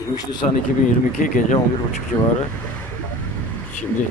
23 Nisan 2022 gece 11.30 civarı. Şimdi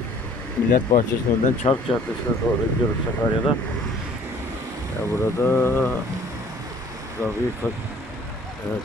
Millet Bahçesi'nin önünden Çark Caddesi'ne doğru gidiyoruz Sakarya'da. Ya burada ka- evet.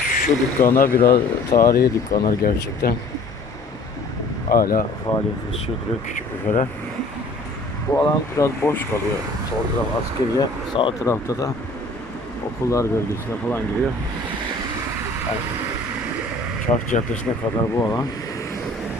Şu dükkana biraz tarihi dükkanlar gerçekten. Hala faaliyetini sürdürüyor küçük büfeler. Bu alan biraz boş kalıyor. Sol taraf askeriye, sağ tarafta da okullar bölgesine falan giriyor. Yani Çark Caddesi'ne kadar bu alan.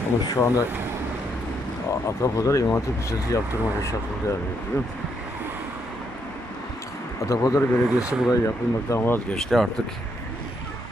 Ama şu anda A- Atapazarı İmam Hatip Lisesi yaptırma şartını devam ediyor. Atapazarı Belediyesi burayı yapılmaktan vazgeçti. Artık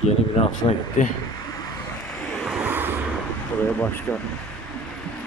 yeni binasına gitti. Buraya başka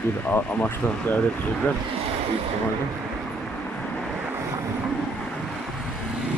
bir amaçla devredecekler. Büyük ihtimalle.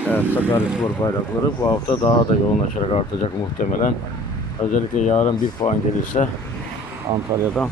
Evet, Sakaryaspor bayrakları bu hafta daha da yoğunlaşarak artacak muhtemelen. Özellikle yarın bir puan gelirse Antalya'dan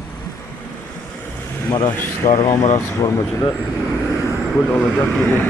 Maraş, Kahramanmaraş spor maçı da full olacak gibi.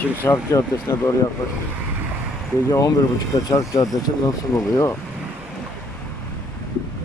Şimdi Çark Caddesi'ne doğru yaklaştık. Gece 11.30'da Çark Caddesi nasıl oluyor?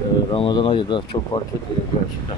Ee, Ramazan ayı da çok fark etmiyor gerçekten.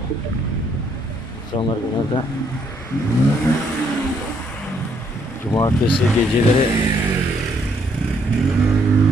İnsanlar genelde Cumartesi geceleri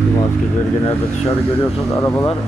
Cumartesi geceleri genelde dışarı görüyorsunuz arabalar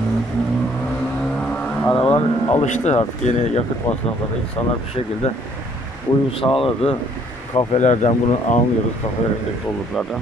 Arabalar alıştı artık yeni yakıt masraflarına insanlar bir şekilde uyum sağladı. Kafelerden bunu anlıyoruz kafelerindeki doluluklardan.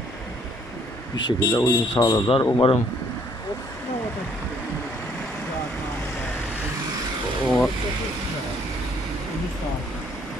Bir şekilde uyum sağladılar. Umarım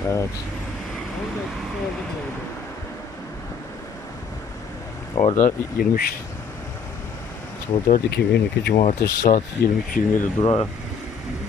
evet. Orada 23 04 2022 Cumartesi saat 23.27 durağı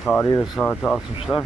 tarihi ve saati asmışlar.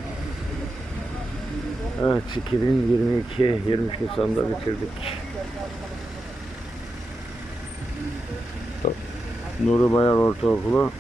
Evet 2022 23 Nisan'da bitirdik. Nuri Bayar Ortaokulu.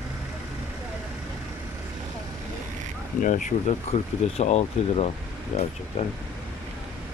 Ya şurada 40 pidesi 6 lira. Gerçekten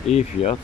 iyi fiyat.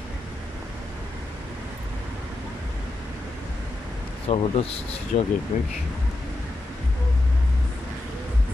Sahurda sı- sıcak ekmek.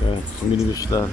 Evet, minibüsler.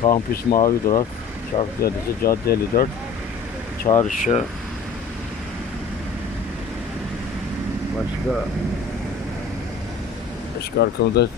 Kampüs Mavi Durak. Caddesi, Cadde 54. Çarşı. Başka Başka arkamda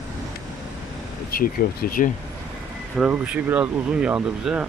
çiğ köfteci. Trafik ışığı biraz uzun yandı bize.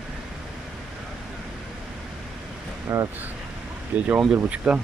Evet. Gece 11.30'da.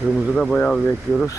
Kırmızıda bayağı bekliyoruz.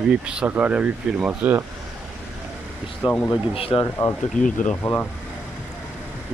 VIP Sakarya VIP firması. İstanbul'a gidişler artık 100 lira falan.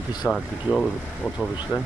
2 saatlik yol otobüsle.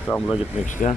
İstanbul'a gitmek isteyen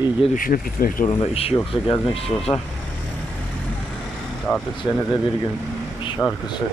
iyice düşünüp gitmek zorunda. İşi yoksa gezmek istiyorsa artık senede bir gün şarkısı.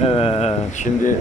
Evet şimdi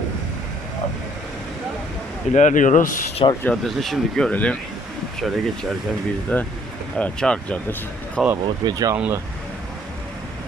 ilerliyoruz. Çark Caddesi şimdi görelim. Şöyle geçerken biz de evet, Çark Caddesi kalabalık ve canlı.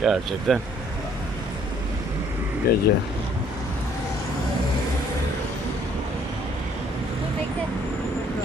Gerçekten gece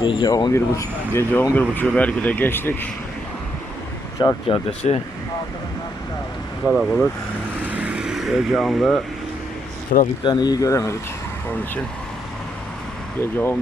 Gece 11 buçuk, gece 11 buçuğu belki de geçtik. Çark Caddesi kalabalık ve canlı. Trafikten iyi göremedik onun için. Gece 11.35,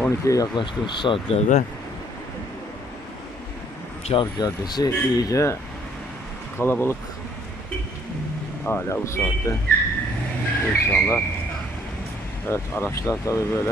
11.40, 12'ye yaklaştığımız saatlerde Çark Caddesi iyice kalabalık. Hala bu saatte insanlar Evet araçlar tabi böyle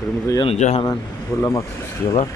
kırmızı yanınca hemen fırlamak istiyorlar.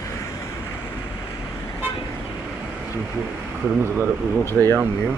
Çünkü kırmızıları uzun süre yanmıyor.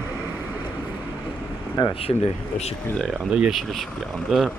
Evet şimdi ışık bize yandı. Yeşil ışık yandı.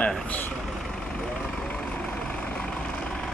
Evet.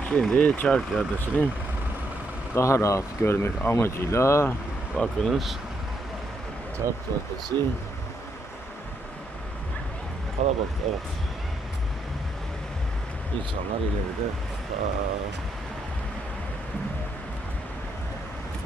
Şimdi Çark Caddesi'ni daha rahat görmek amacıyla bakınız Tarp Caddesi kalabalık evet. İnsanlar ileride aa,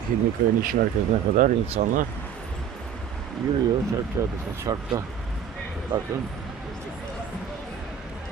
Hilmi Köy'ün iş merkezine kadar insanlar yürüyor Çark Caddesi'ne. Çark'ta bakın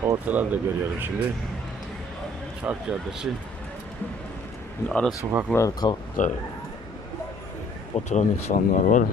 ortadan da görüyorum şimdi. Çark Caddesi. Şimdi ara sokaklar kalkta oturan insanlar var.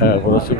Evet burası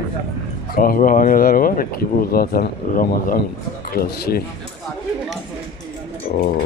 kahvehaneler var ki bu zaten Ramazan klasiği. Oo.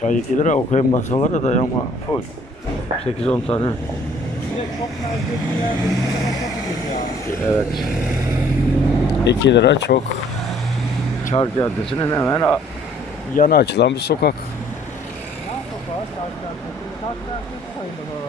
Çay 2 lira okuyun masaları da ama full. 8-10 tane. Evet. 2 lira çok. Çark Caddesi'nin hemen yana açılan bir sokak.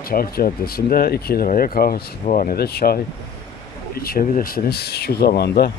Çark Caddesi'nde 2 liraya kahvehanede çay içebilirsiniz şu zamanda.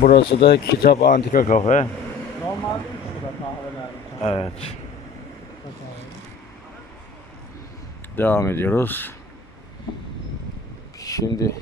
Burası da Kitap Antika Kafe. Normalde 3 lira kahveler. Evet. Devam ediyoruz. Şimdi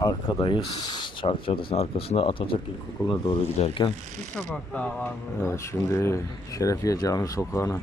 arkadayız. Çark Caddesi'nin arkasında Atatürk İlkokulu'na doğru giderken Bir sokak daha var burada. evet, şimdi Şerefiye Cami Sokağı'na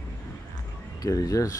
geleceğiz.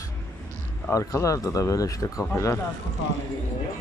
Arkalarda da böyle işte kafeler,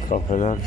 kafeler.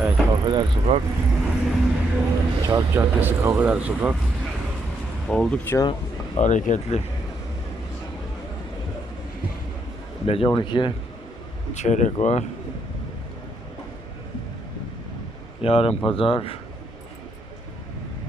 Evet, kafeler sokak. Çark Caddesi kafeler sokak. Oldukça hareketli. Gece 12'ye çeyrek var. Yarın pazar.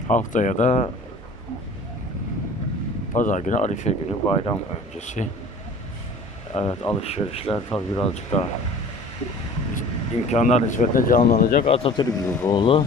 Haftaya da pazar günü Arife günü bayram öncesi. Evet alışverişler tabi birazcık daha imkanlar nispetinde canlanacak Atatürk Okulu.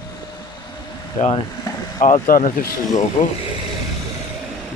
Yani alternatifsiz bir okul.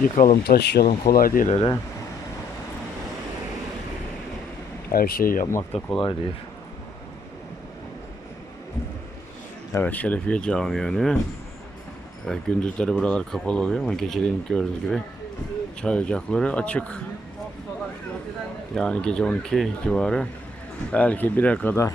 Yıkalım, taşıyalım kolay değil öyle. Her şeyi yapmak da kolay değil. Evet, Şerefiye Camii önü. Evet, gündüzleri buralar kapalı oluyor ama geceleyin gördüğünüz gibi çay ocakları açık. Yani gece 12 civarı. Belki 1'e kadar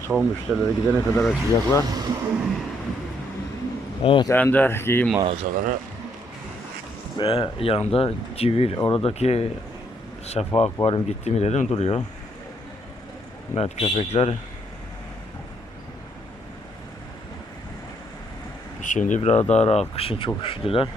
son müşterilere gidene kadar açacaklar. Evet Ender giyim mağazaları ve yanında Civil oradaki Sefa Akvaryum gitti mi dedim duruyor. Evet köpekler Şimdi biraz daha rahat. Kışın çok üşüdüler.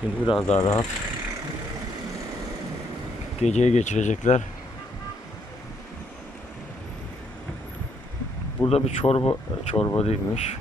Şimdi biraz daha rahat. Geceyi geçirecekler. Burada bir çorba, çorba değilmiş.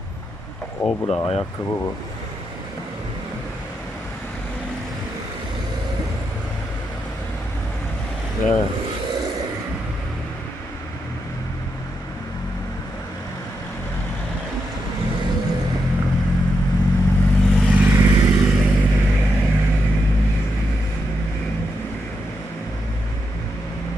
O bura, ayakkabı bu. Evet.